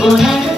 원하는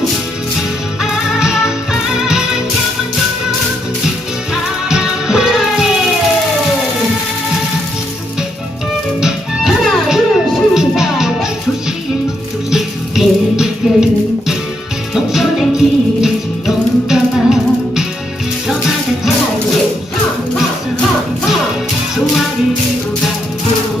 소화기로 가고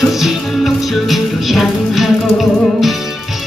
도시는 농촌으로 향하고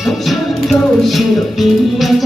농촌은 도시로 이어져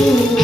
you.